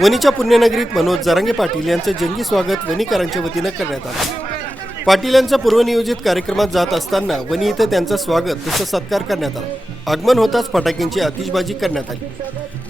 वणीच्या पुण्यनगरीत मनोज जरांगे पाटील यांचं जंगी स्वागत वणीकरांच्या वतीनं करण्यात आलं. पाटील यांच्या पूर्वनियोजित कार्यक्रमात जात असताना वणी इथं त्यांचं स्वागत तसं सत्कार करण्यात आला. आगमन होताच फटाक्यांची आतिषबाजी करण्यात आली.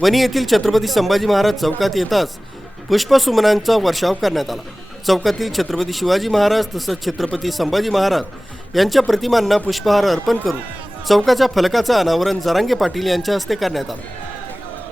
वणी येथील छत्रपती संभाजी महाराज चौकात येताच पुष्पसुमनांचा वर्षाव करण्यात आला. चौकातील छत्रपती शिवाजी महाराज तसंच छत्रपती संभाजी महाराज यांच्या प्रतिमांना पुष्पहार अर्पण करून चौकाच्या फलकाचं अनावरण जरांगे पाटील यांच्या हस्ते करण्यात आलं.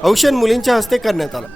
औषण मुलींच्या हस्ते करण्यात आला.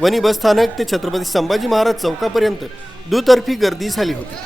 वणी बसस्थानक ते छत्रपती संभाजी महाराज चौकापर्यंत दुतर्फी गर्दी झाली होती.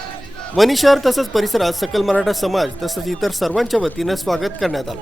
वणी शहर तसंच परिसरात सकल मराठा समाज तसंच इतर सर्वांच्या वतीनं स्वागत करण्यात आलं.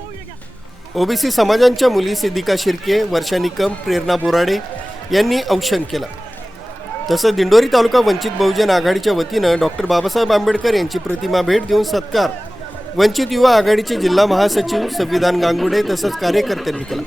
ओबीसी समाजांच्या मुली सिद्धिका शिर्के वर्षा निकम प्रेरणा बोराडे यांनी औक्षण केलं. तसंच दिंडोरी तालुका वंचित बहुजन आघाडीच्या वतीनं डॉक्टर बाबासाहेब आंबेडकर यांची प्रतिमा भेट देऊन सत्कार वंचित युवा आघाडीचे जिल्हा महासचिव संविधान गांगुडे तसंच कार्यकर्त्यांनी केला.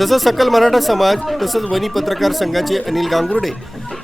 तसंच सकल मराठा समाज तसंच वनी पत्रकार संघाचे अनिल गांगुर्डे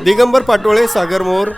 दिगंबर पाटोळे सागर मोर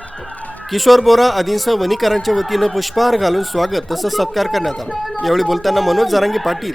किशोर बोरा आदींसह वनीकरांच्या वतीनं पुष्पहार घालून स्वागत तसंच सत्कार करण्यात आला. यावेळी बोलताना मनोज जारांगी पाटील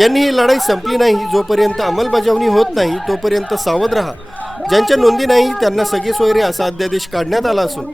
यांनी ही लढाई संपली नाही जोपर्यंत अंमलबजावणी होत नाही तोपर्यंत सावध राहा. ज्यांच्या नोंदी नाही त्यांना सगळे सोयरे असा अध्यादेश काढण्यात आला असून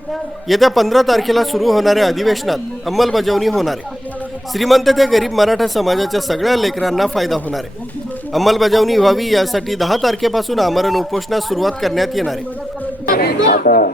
येत्या पंधरा तारखेला सुरू होणाऱ्या अधिवेशनात अंमलबजावणी होणार आहे. श्रीमंत ते गरीब मराठा समाजाच्या सगळ्या लेकरांना फायदा होणार आहे. अंमलबजावणी व्हावी यासाठी दहा तारखेपासून आमरण उपोषणास सुरुवात करण्यात येणार आहे. आता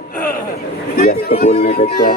जास्त बोलण्यापेक्षा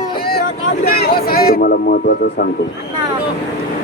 तुम्हाला महत्वाचं सांगतो.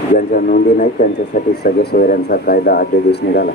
ज्यांच्या नोंदी नाहीत त्यांच्यासाठी सगळ्या सोयऱ्यांचा कायदा अध्यादेश निघाला.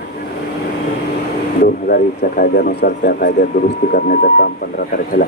दोन हजार एकच्या कायद्यानुसार त्या कायद्यात दुरुस्ती करण्याचं काम पंधरा तारखेला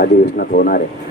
अधिवेशनात होणार आहे.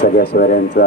सगळ्या सोयऱ्यांचा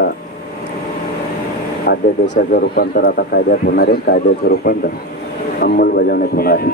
अध्यादेशाचं रूपांतर आता कायद्यात होणार आहे. कायद्याचं रूपांतर अंमलबजावणीत होणार आहे.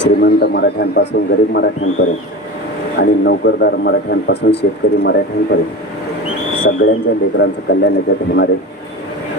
श्रीमंत मराठ्यांपासून गरीब मराठ्यांपर्यंत आणि नोकरदार मराठ्यांपासून शेतकरी मराठ्यांपर्यंत सगळ्यांच्या लेकरांचं कल्याण याच्यात होणार आहे.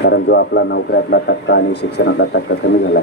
कारण जो आपला नोकऱ्यातला टक्का आणि शिक्षणातला टक्का कमी झाला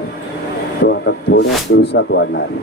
तो आता थोड्या दिवसात वाढणार आहे.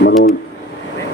म्हणून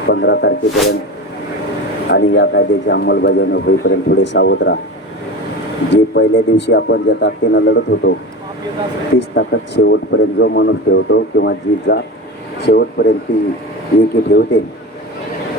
पंधरा तारखेपर्यंत आणि या कायद्याची अंमलबजावणी होईपर्यंत थोडे सावध राहा. जे पहिल्या दिवशी आपण ज्या ताकदीनं लढत होतो तीच ताकद शेवटपर्यंत जो माणूस ठेवतो किंवा जी जात शेवटपर्यंत ती एकी ठेवते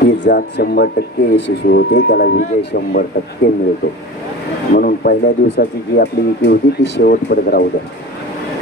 ती जात शंभर टक्के यशस्वी होते त्याला विजय शंभर टक्के मिळतो. म्हणून पहिल्या दिवसाची जी आपली विकी होती ती शेवटपर्यंत राहू द्या.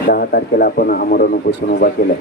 दहा तारखेला आपण आमरण उपोषण उभा केलं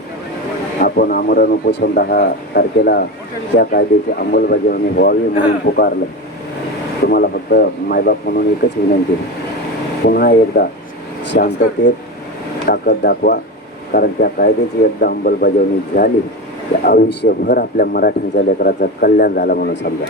आपण आमरण उपोषण दहा तारखेला त्या कायद्याची अंमलबजावणी व्हावी म्हणून पुकारलं तुम्हाला फक्त मायबाप म्हणून एकच विनंती पुन्हा एकदा शांततेत ताकद दाखवा. कारण त्या कायद्याची एकदा अंमलबजावणी झाली की आयुष्यभर आपल्या मराठ्यांच्या लेकराचं कल्याण झालं म्हणून समजा.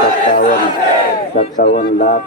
सत्तावन्न सत्तावन्न लाख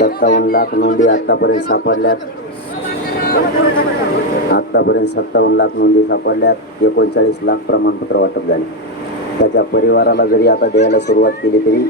सत्तावन्न लाख नोंदी आतापर्यंत सापडल्यात. आतापर्यंत सत्तावन्न लाख नोंदी सापडल्यात. एकोणचाळीस लाख प्रमाणपत्र वाटप झाले. त्याच्या परिवाराला जरी आता द्यायला सुरुवात केली तरी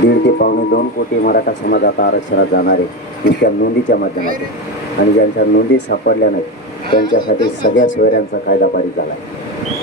दीड ते पावणे दोन कोटी मराठा समाज आता आरक्षणात जाणार आहे. इतक्या नोंदीच्या माध्यमातून. आणि ज्यांच्या नोंदी सापडल्या नाहीत त्यांच्यासाठी सगळ्या सोयऱ्यांचा कायदा पारित झाला आहे.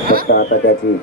फक्त आता त्याची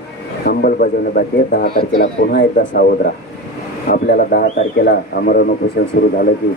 अंमलबजावणी दहा तारखेला पुन्हा एकदा सावध राहा आपल्याला दहा तारखेला अमरण उपोषण सुरू झालं की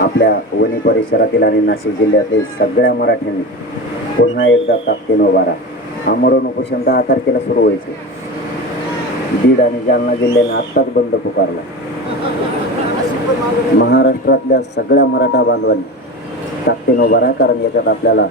आपल्या वणी परिसरातील आणि नाशिक जिल्ह्यातील सगळ्या मराठ्यांनी पुन्हा एकदा ताकदीनं उभा राहा. आमरण उपोषण दहा तारखेला सुरू व्हायचे. बीड आणि जालना जिल्ह्याने आत्ताच बंद पुकारला. महाराष्ट्रातल्या सगळ्या मराठा बांधवांनी ताकदीनं उभा राहा कारण याच्यात आपल्याला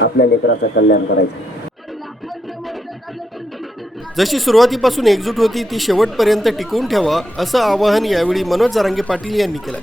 आपल्या लेकराचं कल्याण करायचं जशी सुरुवातीपासून एकजूट होती ती शेवटपर्यंत टिकवून ठेवा असं आवाहन यावेळी मनोज जारांगे पाटील यांनी केलं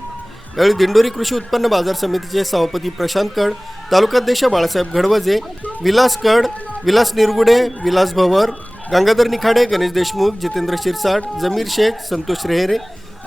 यावेळी दिंडोरी कृषी उत्पन्न बाजार समितीचे सभापती प्रशांत कड तालुकाध्यक्ष बाळासाहेब घडवजे विलास कड विलास निरगुडे विलास भवर गंगाधर निखाडे गणेश देशमुख जितेंद्र शिरसाट जमीर शेख संतोष रेहेरे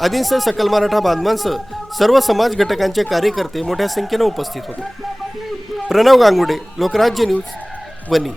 आदींसह सकल मराठा बांधवांसह सर्व समाज घटकांचे कार्यकर्ते मोठ्या संख्येनं उपस्थित होते. प्रणव गांगुडे लोकराज्य न्यूज वनी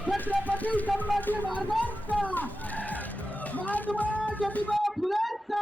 महात्मा ज्योतिबा फुलेंचा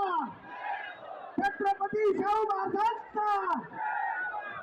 छत्रपती शाहू महाराजांचा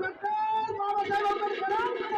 डॉक्टर बाबासाहेब आंबेडकरांचा